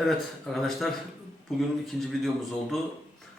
Evet arkadaşlar bugün ikinci videomuz oldu.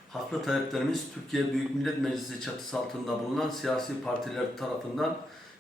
Haklı taleplerimiz Türkiye Büyük Millet Meclisi çatısı altında bulunan siyasi partiler tarafından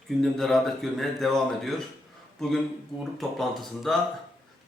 gündemde rağbet görmeye devam ediyor. Bugün grup toplantısında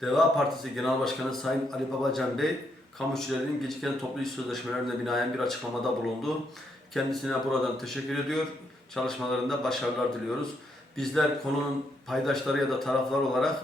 Deva Partisi Genel Başkanı Sayın Ali Babacan Bey, kamu işçilerinin geciken toplu iş sözleşmelerine binaen bir açıklamada bulundu. Kendisine buradan teşekkür ediyor. Çalışmalarında başarılar diliyoruz. Bizler konunun paydaşları ya da taraflar olarak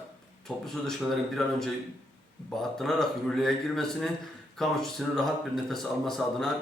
toplu sözleşmelerin bir an önce bağıtlanarak yürürlüğe girmesini, kamu işçisinin rahat bir nefes alması adına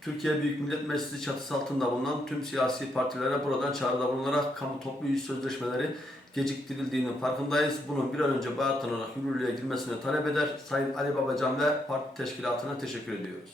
Türkiye Büyük Millet Meclisi çatısı altında bulunan tüm siyasi partilere buradan çağrıda bulunarak kamu toplu iş sözleşmeleri geciktirildiğinin farkındayız. Bunun bir an önce bağıtlanarak yürürlüğe girmesini talep eder. Sayın Ali Babacan ve parti teşkilatına teşekkür ediyoruz.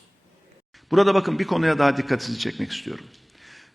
Burada bakın bir konuya daha dikkatinizi çekmek istiyorum.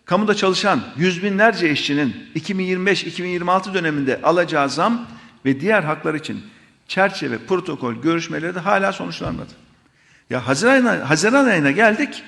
Kamuda çalışan yüz binlerce işçinin 2025-2026 döneminde alacağı zam ve diğer haklar için çerçeve protokol görüşmeleri de hala sonuçlanmadı. Ya Haziran Haziran ayına geldik.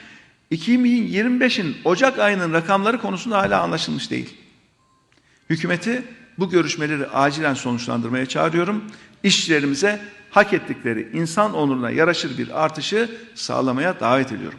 2025'in Ocak ayının rakamları konusunda hala anlaşılmış değil. Hükümeti bu görüşmeleri acilen sonuçlandırmaya çağırıyorum. İşçilerimize hak ettikleri insan onuruna yaraşır bir artışı sağlamaya davet ediyorum.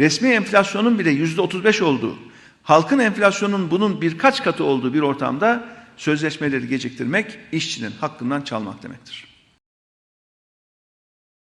Resmi enflasyonun bile yüzde 35 olduğu, halkın enflasyonun bunun birkaç katı olduğu bir ortamda sözleşmeleri geciktirmek işçinin hakkından çalmak demektir.